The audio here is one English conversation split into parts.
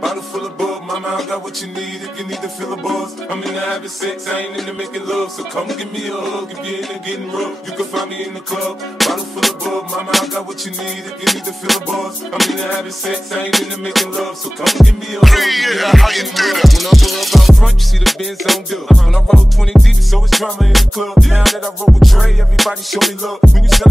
bottle full of bug. Mama, I got what you need if you need to feel a buzz. I'm into having sex, I ain't into making love. So come give me a hug if you're into getting rough. You can find me in the club, bottle full of bug. Mama, I got what you need if you need to feel a buzz. I'm into having sex, I ain't into making love. So come give me a hug. Yeah, how you do that? When I pull up out front, you see the Benz on dub. When I roll 20 deep, it's always drama in the club. Now that I roll with Dre, everybody show me love. When you sell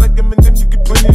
like Eminem, you get plenty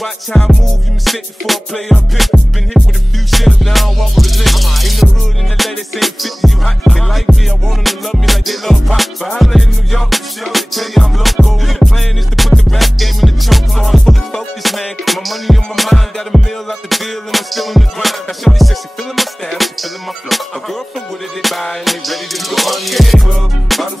watch how I move, you mistake before I play up here. Been hit with a few shells, now I walk with a limp. In the hood, in the lady saying 50, you hot. They like me, I want them to love me like they love pop. But holla in New York, show, they tell you I'm local. The plan is to put the rap game in the choke, so I'm fully focused, man. My money on my mind, got a meal out the deal, and I'm still in the grind. Now, Shorty says she feeling my style, feeling my flow. A girl from Wooded, they buy, and they ready to go. In the club, bottle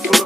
full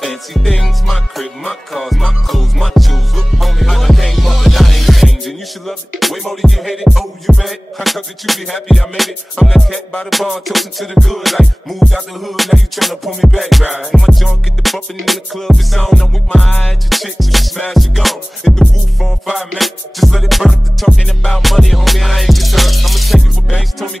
fancy things. My crib, my cars, my clothes, my jewels. Look, homie, how I came up and I ain't changing. You should love it way more than you hate it. Oh, you mad? I thought that you be happy I made it. I'm that cat by the bar, toasting to the good. Like, moved out the hood, now you tryna pull me back, right? My junk get the bumping in the club, it's on. I'm with my eye at your chick, till she smash you gone. Hit the roof on fire, man. Just let it burn. The talking about money, homie, I ain't concerned. I'ma take it what Banks told me,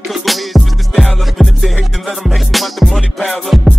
cause go ahead, switch the style up. And if they hate, then let them hate let the money pile up.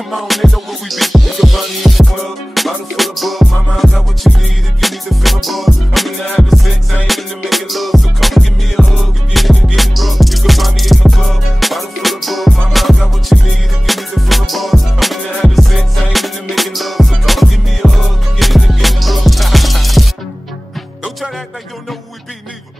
Come on, they know where we be. Nigga money in the club, bottle full of bug. Mama, I got what you need if you need to feel a buzz. I'm into having sex, I ain't into making love. So come give me a hug if you're into getting rough. You can find me in the club, bottle full of bug. Mama, I got what you need if you need to feel a buzz. I'm into having sex, I ain't into making love. So come give me a hug if you're into getting rough. don't try to act like you don't know who we be, neither.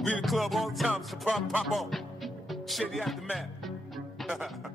We in the club all the time, so problem pop on. Shady aftermath.